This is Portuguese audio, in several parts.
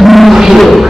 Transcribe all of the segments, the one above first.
morreu.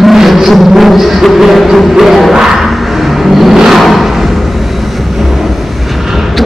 Mas o monstro dentro dela.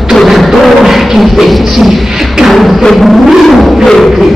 Toda dor que senti causei mil vezes.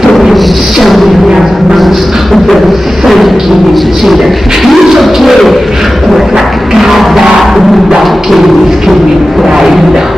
Posição em minhas mãos, usando sangue que me tira. E joguei contra cada daqueles que me traíram.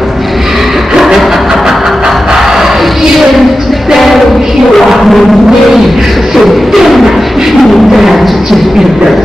E eles disseram que eu arruinei centenas e milhares de vidas.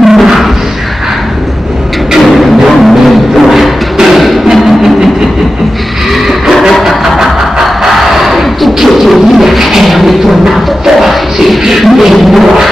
Mas eu era me tornar forte, melhor,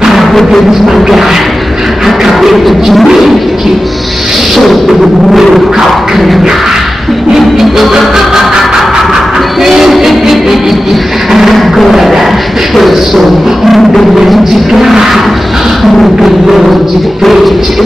para poder esmagar de mim que sobre o meu calcanhar. Agora eu sou um bilhão de garras, um bilhão de dentes,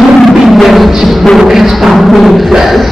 um bilhão de bocas famosas.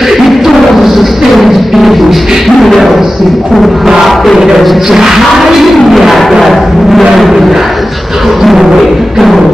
E todos os seres vivos irão se curvar perante a rainha das lâminas. Ou então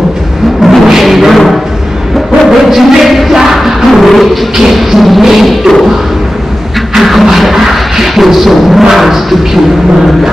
eu sou mais do que humana,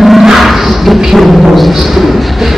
mais do que um monstro.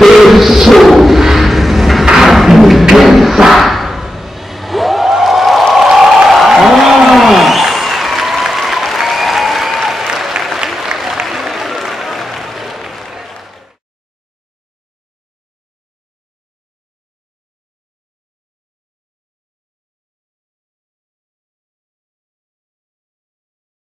Eu sou